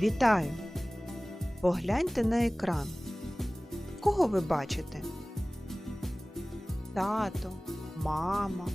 Вітаю! Погляньте на екран. Кого ви бачите? Тато, мама,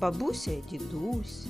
бабуся і дідусь,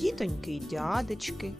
тітоньки і дядечки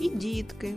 і дітки.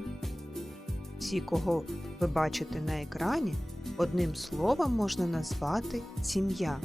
Всі, кого ви бачите на екрані, одним словом можна назвати сім'я.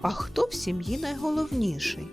А хто в сім'ї найголовніший?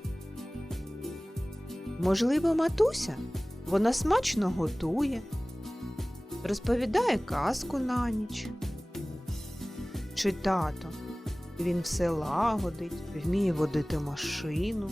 Можливо, матуся? Вона смачно готує, розповідає казку на ніч. Чи тато? Він все лагодить, вміє водити машину.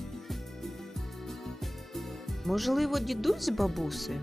Можливо, дідусь з бабусею?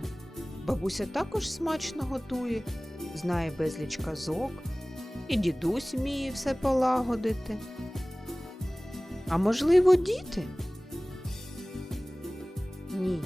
Бабуся також смачно готує, знає безліч казок, і дідусь вміє все полагодити. А можливо, діти? Ні,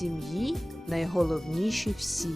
сім'ї найголовніші всі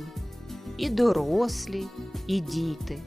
і дорослі, і діти.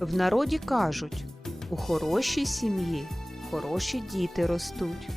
В народі кажуть, у хорошій сім'ї хороші діти ростуть.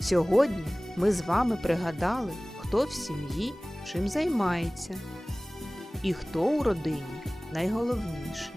Сьогодні ми з вами пригадали, хто в сім'ї чим займається і хто у родині найголовніший.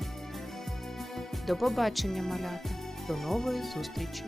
До побачення, малята! До нової зустрічі!